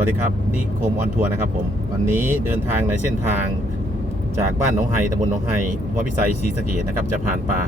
วัสดีครับนี่โคมออนทัวร์นะครับผมวันนี้เดินทางในเส้นทางจากบ้านหนองไฮตำบลหนองไฮวัดพิสัยศรีสะเกดนะครับจะผ่านป่า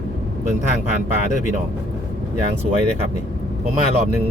เบืองทางผ่านป่าเด้อพี่น้องยางสวยเลยครับนี่ผมมารอบหนึ่ง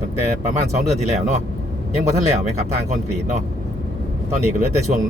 ตั้งแต่ประมาณ2เดือนที่แล้วเนาะยังบ่ทันแล้วไหมครับทางคอนกรีตเนาะตอนนี้ก็เหลือแต่ช่วง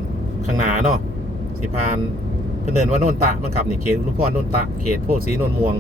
ข้างหน้าเนาะสิผ่านเพิ่นเดินว่าโนนตะมันครับนี่เขตอุลุพรโนนตะเขตโพธิ์ศรีโนนม่วง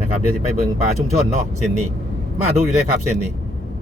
นะครับเดี๋ยวจะไปเบิงป่าชุมชนเนาะเส้นนี้มาดูอยู่ได้ครับเส้นนี้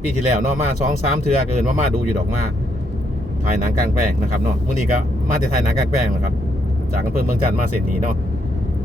ปีที่แล้วเนาะมาสองสามเทือเกินว่ามาดูอยู่ดอกมาถ่ายหนังกลางแปลงนะครับเนาะมื่อนี้ก็มาแต่ถ่ายหนังกลางแปลงนะครับ จากอำเภอเมืองจันทน์มาเสร็จนี้เนาะ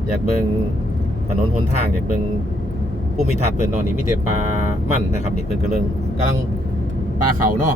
อยากเบิงถนนหนทางอยากเบิงผู้มีทัศน์เปิดนอนนี่มีแต่ปลามั่นนะครับนี่เพิ่นกำลังกำลังปลาเขาเนาะ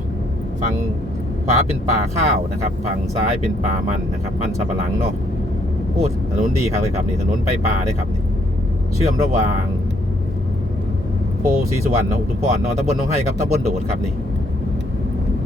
ฝั่งขวาเป็นป่าข้าวนะครับฝั่งซ้ายเป็นป่ามันนะครับ มันสับปะหลังเนาะโอ้ถนนดีครับเลยครับนี่ถนนไปป่าได้ครับนี่เชื่อมระหว่าง โพศรีสุวรรณเนาะอุทุมพรเนาะตำบลหน้องไห้ครับตำบลโดดครับนี่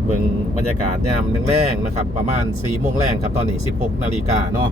เบิ่งบรรยากาศยามแรงๆนะครับ ประมาณ4ี่โมงแรงครับตอนนี้16นาฬิกาเนาะ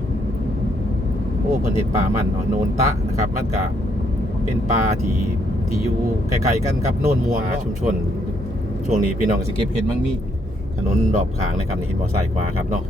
โอ้เพิ่นเห็นป่ามันเนาะโนนตะนะครับมันก็เป็นป่าที่ที่อยู่ไกลๆกันครับโนนม่วงเนาะชุมชน ช่วงนี้พี่น้องก็สิเก็บเห็ดมั่งมีถนนรอบข้างนะครับนี่เห็นบ่อสายขวาครับเนาะ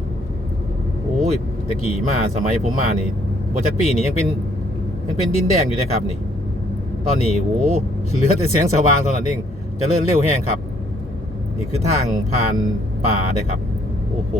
โอ้ยตะกี้มาสมัยผมมานี่บ่จักปีนี่ยังเป็นยังเป็นดินแดงอยู่เลยครับนี่ ตอนนี้โอ้ เหลือแต่แสงสว่างตอนนั้นเองจะเลื่อนเร็วแห้งครับ นี่คือทางผ่านป่าได้ครับ โอ้โห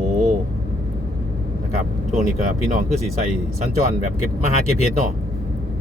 นะครับช่วงนี้ก็พี่น้องคือสีใส่สัญจรแบบเก็บมาหาเก็บเห็ดเนาะ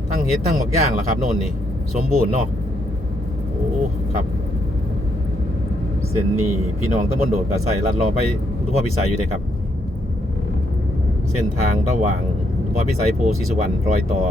ทั้งเห็ดทั้งหมักย่างล่ะครับโน่นนี่สมบูรณ์เนาะโอ้ครับเส้นนี้พี่น้องตำบลโดดกับใส่ลัดรอไปทุมพรพิสัยอยู่เลยครับ เส้นทางระหว่างทุมพรพิสัยโพธิสุวรรณรอยต่อ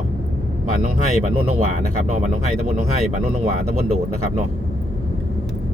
บ้านน้องไห้บ้านโน้นน้องหวานะครับเนาะบ้านน้องไห้ตำบลน้องไห้บ้านโน้นน้องหวาตำบลโดดนะครับเนาะ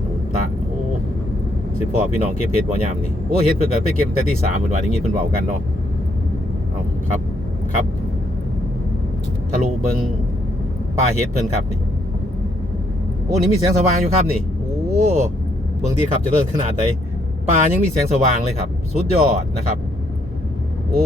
โน่นตะโอ้สิพ่อพี่น้องเก็บเห็ดบ่ยามนี่โอ้เห็ดเพิ่นก็ไปเก็บแต่ที่สามเพิ่นว่าอย่างงี้เพิ่นเว้ากันเนาะเอาครับครับทะลุเบิงป่าเห็ดเพิ่นครับนี่โอ้นี่มีแสงสว่างอยู่ครับนี่ โอ้เบิงดีครับจะเลิศขนาดใดป่ายังมีแสงสว่างเลยครับ สุดยอดนะครับ โอ้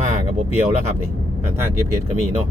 มากับโบเปียวแล้วครับนี่ทางเก็บเห็ดก็มีเนาะ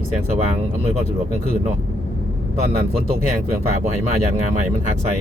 มีแสงสว่างอำนวยความสะดวกกลางคืนเนาะตอนนั้นฝนตกแห้งเฟืองฝ่าบ่ให้มายานงาใหม่มันหักใส่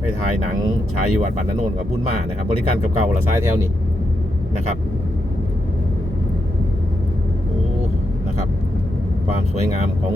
ไปถ่ายหนังชายอยู่วัดบันนาโนนกับบุญมานะครับ บริการกับเก่าละซ้ายแถวนี้นะครับโอ้นะครับ ความสวยงามของ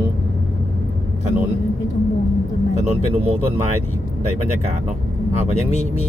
ถนนเป็นอุโมงค์ต้นไม้ถนนเป็นอุโมงค์ต้นไม้ที่ได้บรรยากาศเนาะอ้าวก็ยังมีมี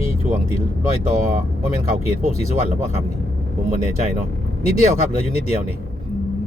มีช่วงที่ร้อยต่อว่าเป็นเขาเขตพวกศรีสุวรรณหรือเปล่าครับนี่ผมไม่แน่ใจเนาะ นิดเดียวครับเหลืออยู่นิดเดียวนี่อืม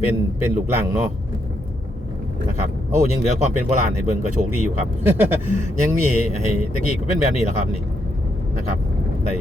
เป็นเป็นลูกหลังเนาะนะครับโอ้ยังเหลือความเป็นโบราณให้เบิ่งก็โชคดีอยู่ครับ ยังมีให้ตะกี้ก็เป็นแบบนี้แหละครับนี่นะครับได้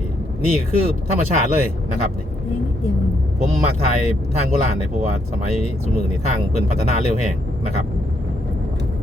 นี่ก็คือธรรมชาติเลยนะครับนี่เล็กนิดเดียวเองผมมักถ่ายทางโบราณเลยเพราะว่าสมัยสมือนี่ทางเพิ่นพัฒนาเร็วแห้งนะครับ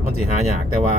มันสิหายากแต่ว่า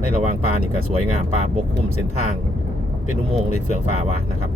ในระหว่างป่านี่ก็สวยงามป่าปกคลุมเส้นทาง เป็นอุโมงค์เลยเฟื่องฟ้าวะนะครับ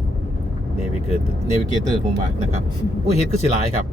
เนวิเกเตอร์เนวิเกเตอร์ผมว่านะครับอุ้ยเฮ็ดคือสิหลายครับ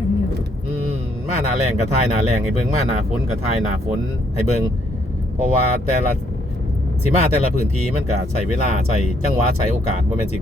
อันเดียวอืมมาหนาแรงกับทายหนาแรงให้เบิ่งมาหนาฝนกับทายหนาฝนให้เบิ่งเพราะว่าแต่ละสีมาแต่ละพื้นที่มันก็ใส่เวลาใส่จังหวะใส่โอกาสว่าเป็นสิ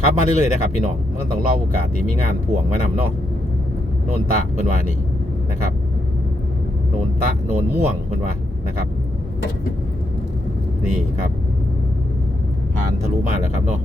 ขับมาเรื่อยๆนะครับพี่น้องมันต้องรอโอกาสที่มีงานพ่วงมานำเนาะโนนตะเพิ่นว่านี่นะครับ โนนตะโนนม่วงเพิ่นว่านะครับ นี่ครับ ผ่านทะลุมาแล้วครับเนาะ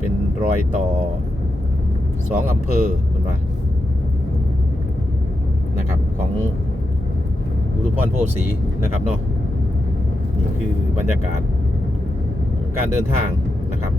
เป็นรอยต่อสองอำเภอมือนว่านะครับ ของอุทุพรโพสีนะครับเนาะนี่คือบรรยากาศการเดินทางนะครับ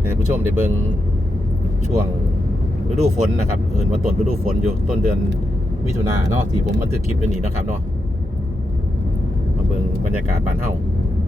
ให้ผู้ชมได้เบิงช่วงฤดูฝนนะครับเอินว่าต้นฤดูฝนอยู่ต้นเดือนมิถุนาเนาะที่ผมบันทึกคลิปไว้นี้นะครับเนาะมาเบิงบรรยากาศบ้านเฮา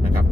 นะครับ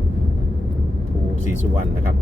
ภูศรีสุวรรณนะครับ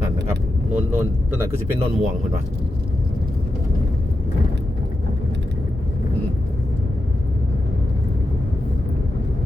นั่น นะครับโนนโนนต้นนั้นคือสิเป็นโนนม่วงคนวะ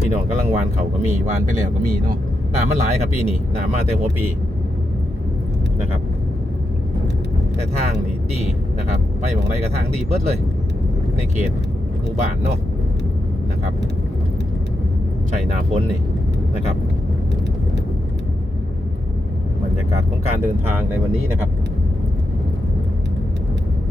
พี่น้องกำลังวานเขาก็มีวานไปแล้วก็มีเนาะหนามันหลายครับปีนี้หนามาแต่หัวปีนะครับ แต่ทางนี่ดีนะครับ ไปมองไรก็ทางดีเบิดเลย ในเขตหมู่บ้านเนาะนะครับใช่นาฝนนี่นะครับากาศของการเดินทางในวันนี้นะครับ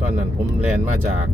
ตอนนั้นผมแลนมาจาก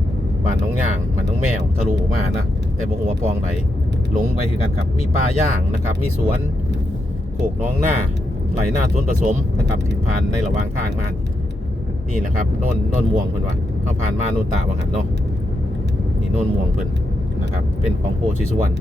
บ้านน้องย่างบ้านน้องแมวทะลุออกมานะแต่บ่หัวปองไหลหลงไปคือกันครับ มีปลาย่างนะครับ มีสวนโขกน้องหน้าไหลหน้าสวนผสมนะครับที่ผ่านในระหว่างทางมานี่นะครับโน่นโน่นม่วงเพิ่นว่าเข้าผ่านมาโน่นตาบางหันเนาะนี่โน่นม่วงเพิ่น นะครับ เป็นของโพธิสุวรรณ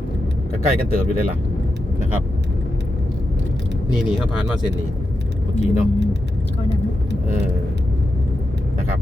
ก็ใกล้กันเติบอยู่เลยล่ะนะครับ นี่นี่เขาผ่านมาเส้นนี้เมื่อกี้เนาะก็นั่นเนาะเออนะครับ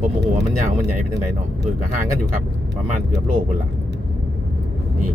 ผมโมโหว่ามันยาวมันใหญ่เป็นยังไงเนาะเออก็ห่างกันอยู่ครับ ประมาณเกือบโลคนละนี่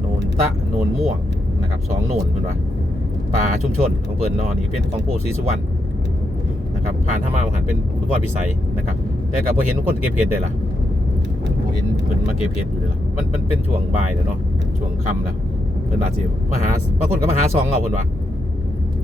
โนนตะโนนม่วงนะครับสองโนนเพื่อนว่าป่าชุมชนของเพื่อนเนอนี่เป็นของโพธิ์ศรีสุวรรณนะครับผ่านท่ามาหันเป็นฟุตบอลพิสัยนะครับ แต่กับพอเห็นคนเก็บเพชรได้ล่ะเห็นเพิ่นมาเก็บเพชรอยู่เลยล่ะมันมันเป็นช่วงบ่ายแล้วเนาะช่วงค่ำแล้วเพิ่นอาจสิมาหาบางคนก็มาหาซองเอาเพิ่นว่า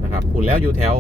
นะครับคุณแล้วอยู่แถว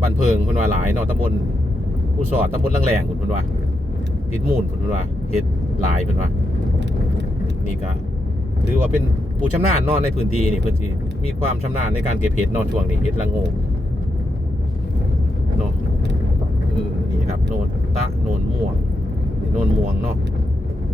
บ้านเพิงคุณว่าหลายเนาะตำบลผู้สอดตำบลลังแรงคุณคุณว่าติดมูลคุณว่าเฮ็ดหลายคุณว่านี่ก็ถือว่าเป็นผู้ชำนาญนอนในพื้นที่นี่พื้นที่มีความชำนาญในการเก็บเห็ดนอนช่วงนี้เห็ดละโงกเนาะเออนี่ครับโนน ตะโนนม่วงนี่โนนม่วงเนาะ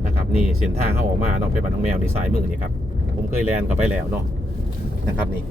นะครับนี่เส้นทางเข้าออกมาเนาะไปบ้านน้องแมวนี่สายมือนี่ครับผมเคยแลนเขาไปแล้วเนาะนะครับนี่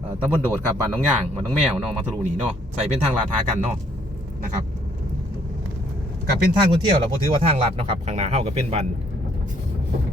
เอ่อตำบลโดดครับบ้านน้องย่างบ้านน้องแมวเนาะมาทะลุนี่เนาะใส่เป็นทางลาดท้ากันเนาะนะครับกับเป็นทางคนเที่ยวเราพอถือว่าทางลัดนะครับข้างหน้าเฮาก็เป็นบ้าน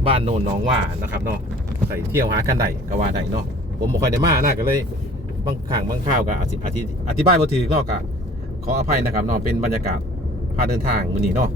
บ้านโนนน้องว่านะครับเนาะใส่เที่ยวหากันได้ก็ว่าได้เนาะผมบ่ค่อยได้มานะก็เลยบางครั้งบางคราวก็อธิอธิอธิบายบ่ถูกเนาะก็ขออภัยนะครับเนาะเป็นบรรยากาศ พาเดินทางมือนี้เนาะ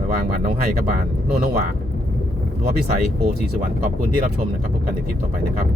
ระวางบ้านน้องให้กับบานโน่นน้องหว่าหรือว่าพิสัยโพสีสุวรรณขอบคุณที่รับชมนะครับพบกันในคลิปต่อไปนะครับ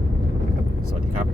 สวัสดีครับ